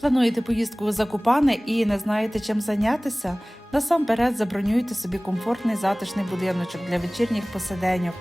Плануєте поїздку у Закупане і не знаєте, чим зайнятися? Насамперед забронюйте собі комфортний затишний будиночок для вечірніх посиденьок.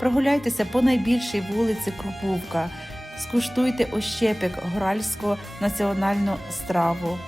Прогуляйтеся по найбільшій вулиці Крупувка. Скуштуйте ощепік горальську національну страву.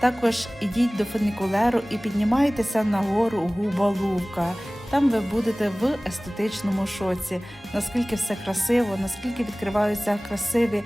Також ідіть до фунікулеру і піднімайтеся на гору Губалувка. Там ви будете в естетичному шоці. Наскільки все красиво, наскільки відкриваються красиві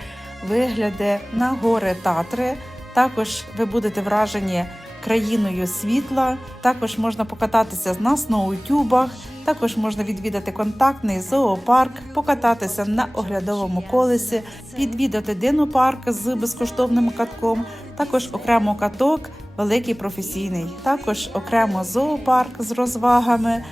вигляди на гори Татри. Також ви будете вражені країною світла. Також можна покататися на сноутюбах. Також можна відвідати контактний зоопарк, покататися на оглядовому колесі, відвідати динопарк з безкоштовним катком. Також окремо каток, великий професійний. Також окремо зоопарк з розвагами.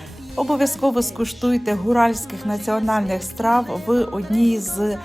Обов'язково скуштуйте гуральських національних страв в одній з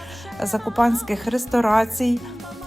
закупанських ресторацій.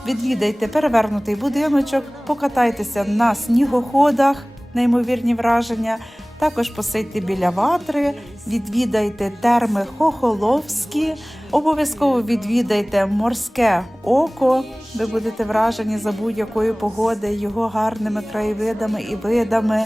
Відвідайте перевернутий будиночок, покатайтеся на снігоходах, неймовірні враження. Також посидьте біля ватри, відвідайте терми Хохоловські, обов'язково відвідайте морське око. Ви будете вражені за будь-якої погоди, його гарними краєвидами і видами.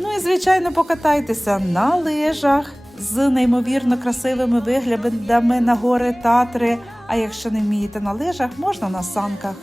Ну і звичайно покатайтеся на лижах з неймовірно красивими виглядами на гори Татри. А якщо не вмієте на лижах, можна на санках.